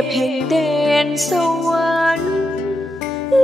พแห่งแดนสวรรค์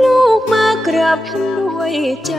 ลูกมากราบท่านด้วยใจ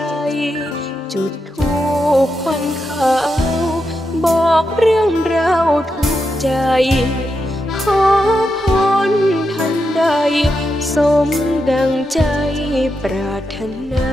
จุดทูปควันขาว บอกเรื่องราวทุกใจ ขอพรทันใด สมดังใจปรารถนา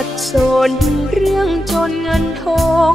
ขัดสนเรื่องจนเงินทอง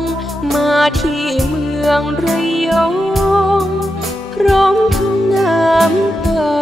มาที่เมืองระยองพร้อมทั้งน้ำตา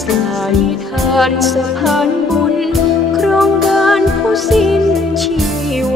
สายทานสะพานบุญ โครงการผู้สิ้นชี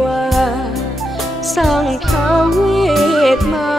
วา สร้างท้าเวทมา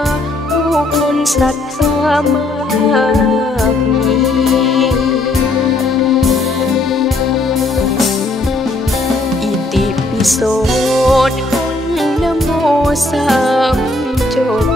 ผู้คนศรัทธามากมี โสทนนะโมสามจบ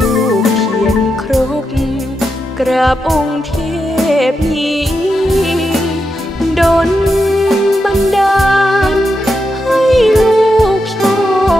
ผู้เขียนครบ กราบองค์เทพนี้ดนบันดาล ให้ลูกโช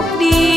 คดี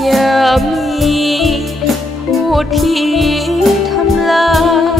อย่ามีพูดผีทำลาย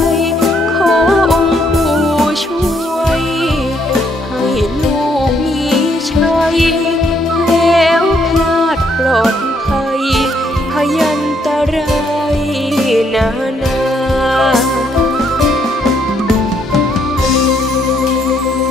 นานา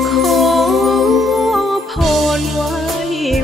ขอพรไว้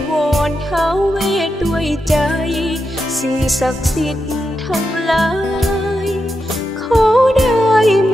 วอนเท้าเวทด้วยใจ สิ่งศักดิ์สิทธิ์ทั้งหลาย ขอได้เม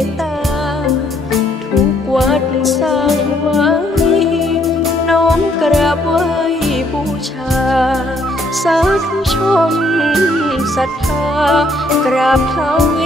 ตตา ทุกวัดสร้างไว้ น้อมกราบไหว้บูชา สาธุชน ศรัทธากราบเท้าเว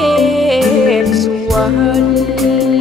สวรรณ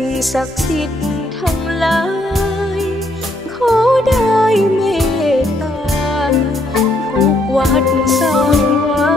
สิ่งศักดิ์สิทธิ์ทั้งหลาย ขอได้เมตตาทุกวัดสร้างไว้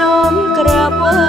น้อมกราบไหว้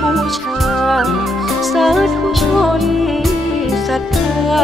บูชา สาธุชนศรัทธา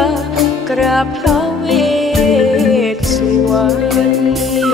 กราบพระเวสสุวรรณ